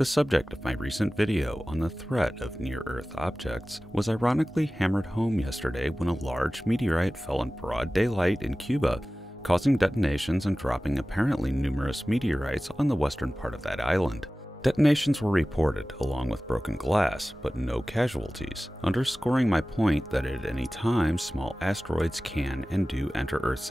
The subject of my recent video on the threat of near Earth objects was ironically hammered home yesterday when a large meteorite fell in broad daylight in Cuba, causing detonations and dropping apparently numerous meteorites on the western part of that island. Detonations were reported along with broken glass, but no casualties, underscoring my point that at any time small asteroids can and do enter Earth's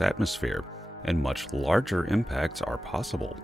atmosphere, and much larger impacts are possible.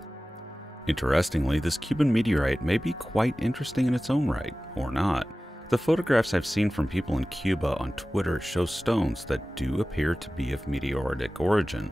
Interestingly, this Cuban meteorite may be quite interesting in its own right, or not. The photographs I've seen from people in Cuba on Twitter show stones that do appear to be of meteoritic origin,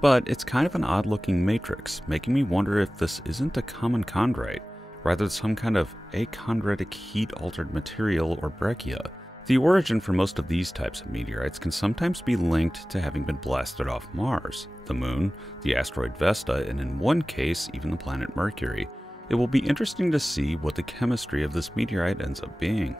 but it's kind of an odd looking matrix, making me wonder if this isn't a common chondrite, rather some kind of achondritic heat altered material or breccia. The origin for most of these types of meteorites can sometimes be linked to having been blasted off Mars, the Moon, the asteroid Vesta, and in one case, even the planet Mercury. It will be interesting to see what the chemistry of this meteorite ends up being.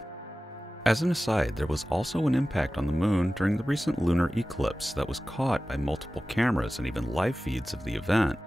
As an aside, there was also an impact on the Moon during the recent lunar eclipse that was caught by multiple cameras and even live feeds of the event.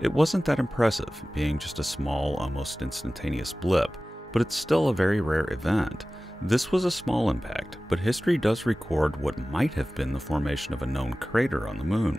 It wasn't that impressive, being just a small, almost instantaneous blip, but it's still a very rare event. This was a small impact, but history does record what might have been the formation of a known crater on the moon.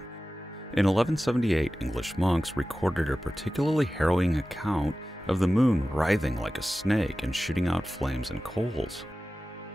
In 1178, English monks recorded a particularly harrowing account of the moon writhing like a snake and shooting out flames and coals.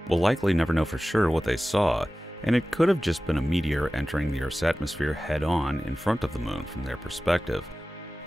We'll likely never know for sure what they saw, and it could have just been a meteor entering the Earth's atmosphere head on in front of the moon from their perspective.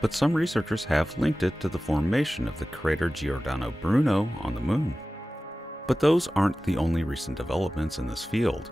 But some researchers have linked it to the formation of the crater Giordano Bruno on the moon. But those aren't the only recent developments in this field.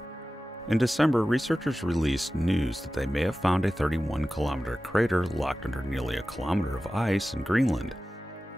In December, researchers released news that they may have found a 31 kilometer crater locked under nearly a kilometer of ice in Greenland.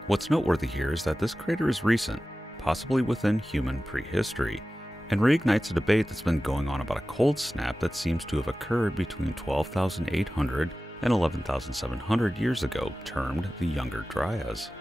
What's noteworthy here is that this crater is recent, possibly within human prehistory, and reignites a debate that's been going on about a cold snap that seems to have occurred between 12,800 and 11,700 years ago, termed the Younger Dryas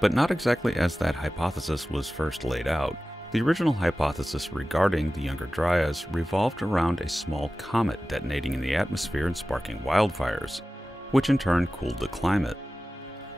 but not exactly as that hypothesis was first laid out. The original hypothesis regarding the Younger Dryas revolved around a small comet detonating in the atmosphere and sparking wildfires, which in turn cooled the climate.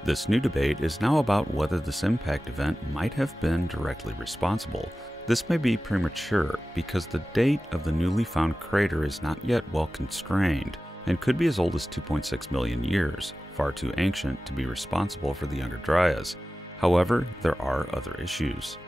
This new debate is now about whether this impact event might have been directly responsible. This may be premature because the date of the newly found crater is not yet well constrained and could be as old as 2.6 million years, far too ancient to be responsible for the Younger Dryas, However, there are other issues.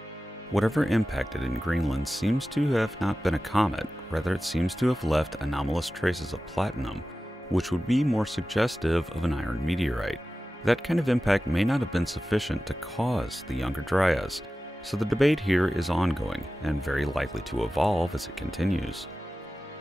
Whatever impacted in Greenland seems to have not been a comet, rather, it seems to have left anomalous traces of platinum, which would be more suggestive of an iron meteorite. That kind of impact may not have been sufficient to cause the Younger Dryas, so the debate here is ongoing and very likely to evolve as it continues.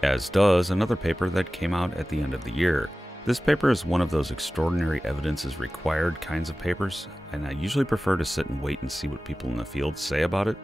As does another paper that came out at the end of the year, this paper is one of those extraordinary evidence is required kinds of papers, and I usually prefer to sit and wait and see what people in the field say about it,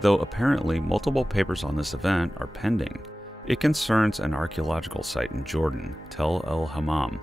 though apparently multiple papers on this event are pending. It concerns an archaeological site in Jordan, Tel el Hammam,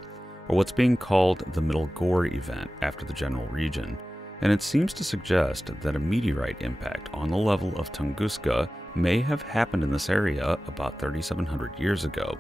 or what's being called the Middle Ghor event after the general region, and it seems to suggest that a meteorite impact on the level of Tunguska may have happened in this area about 3,700 years ago.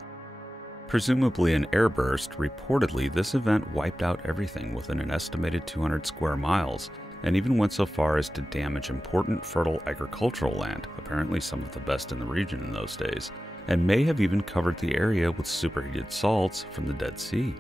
Presumably an airburst, reportedly this event wiped out everything within an estimated 200 square miles, and even went so far as to damage important fertile agricultural land, apparently some of the best in the region in those days, and may have even covered the area with superheated salts from the Dead Sea.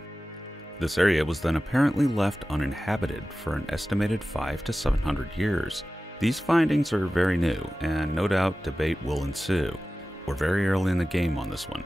This area was then apparently left uninhabited for an estimated 5 to 700 years. These findings are very new, and no doubt debate will ensue. We're very early in the game on this one,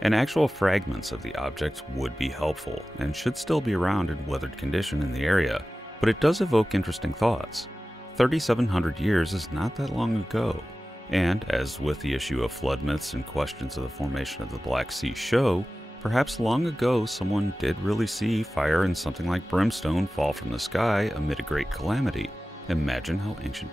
and actual fragments of the objects would be helpful and should still be around in weathered condition in the area, but it does evoke interesting thoughts. 3,700 years is not that long ago, and as with the issue of flood myths and questions of the formation of the Black Sea show, perhaps long ago someone did really see fire and something like brimstone fall from the sky amid a great calamity. Imagine how ancient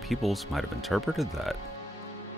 peoples might have interpreted that.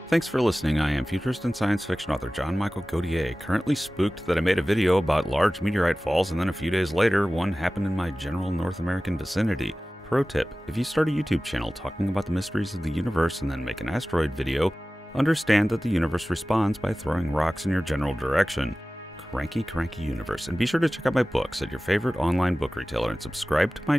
Thanks for listening. I am futurist and science fiction author John Michael Godier, currently spooked that I made a video about large meteorite falls and then a few days later, one happened in my general North American vicinity. Pro tip if you start a YouTube channel talking about the mysteries of the universe and then make an asteroid video, understand that the universe responds by throwing rocks in your general direction. Cranky, cranky universe. And be sure to check out my books at your favorite online book retailer and subscribe to my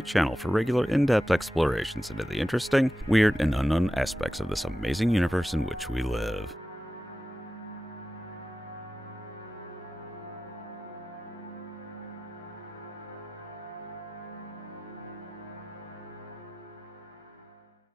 channel for regular in depth explorations into the interesting, weird, and unknown aspects of this amazing universe in which we live.